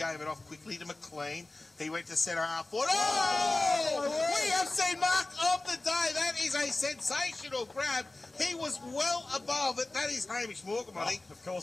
gave it off quickly to McLean. He went to centre half forward. Oh! We have seen Mark of the day. That is a sensational grab. He was well above it. That is Hamish Morcom, I think. Of course.